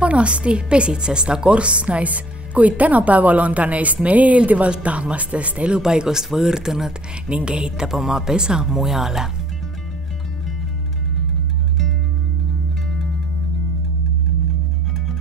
vanasti pesitses ta korstnais, kuid tänapäeval on ta neist meeldivalt tahmastest elupaigust võõrdunud ning ehitab oma pesa mujale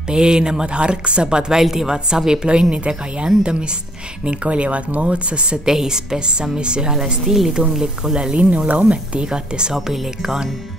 peenemad harksabad väldivad saviplonnidega jändamist ning kolivad moodsasse tehispessa, mis ühele stiilitundlikule linnule ometi igati sobilik on.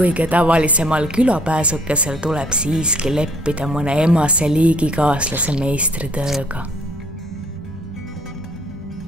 Kõige tavalisemal külapääsukesel tuleb siiski leppida mõne emase liigikaaslase meistritööga.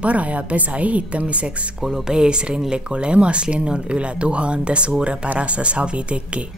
paraja pesa ehitamiseks kulub eesrindlikul emaslinnul üle tuhande suurepärase savitüki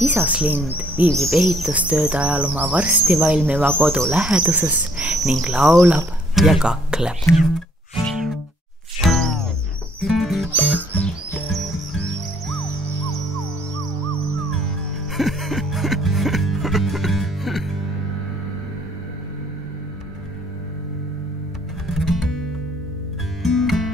isas lind viibib ehitustööde ajal oma varsti valmiva kodu läheduses ning laulab ja kakleb.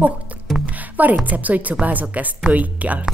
Oht varitseb suitsupääsukest kõikjal.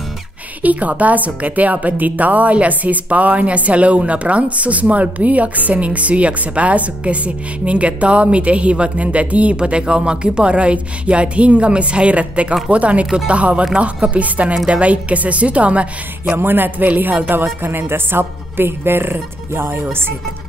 Iga pääsuke teab, et Itaalias, Hispaanias ja Lõuna-Prantsusmaal püüakse ning süüakse pääsukesi ning et daamid ehivad nende tiibadega oma kübaraid ja et hingamishäiretega kodanikud tahavad nahka pista nende väikese südame ja mõned veel ihaldavad ka nende sappi, verd ja ajusid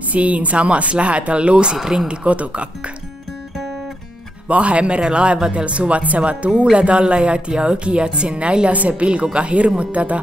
siinsamas lähedal luusib ringi kodukakk. Vahemere laevadel suvatsevad tuuletallajad ja õgijad siin näljase pilguga hirmutada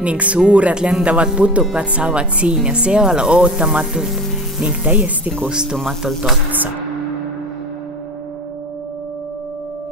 ning suured lendavad putukad saavad siin ja seal ootamatult ning täiesti kustumatult otsa.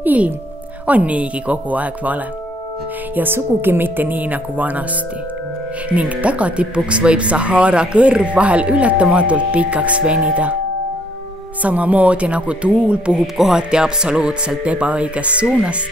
ilm on niigi kogu aeg vale ja sugugi mitte nii nagu vanasti ning tagatipuks võib Sahara kõrv vahel ületamatult pikaks venida. samamoodi nagu tuul puhub kohati absoluutselt ebaõigest suunast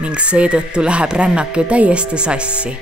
ning seetõttu läheb rännak ju täiesti sassi.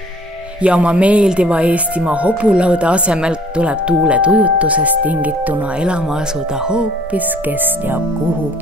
ja oma meeldiva Eestimaa hobulauda asemel tuleb tuule tujutusest tingituna elama asuda hoopis kes teab kuhu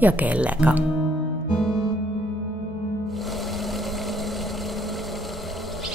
ja kellega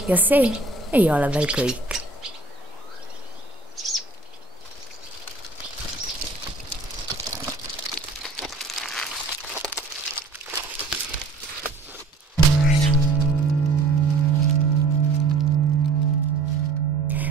ja see ei ole veel kõik.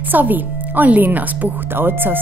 savi on linnas puhta otsas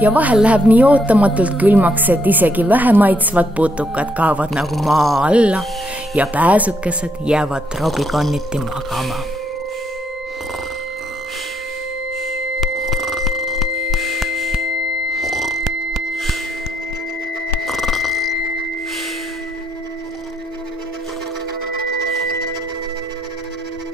ja vahel läheb nii ootamatult külmaks, et isegi vähemaitsvad putukad kaovad nagu maa alla ja pääsukesed jäävad trobikonniti magama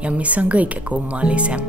ja mis on kõige kummalisem,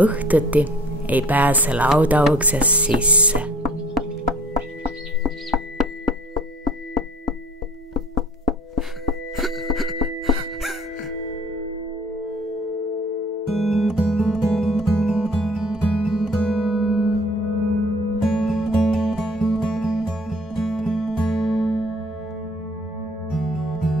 õhtuti ei pääse laudauksest sisse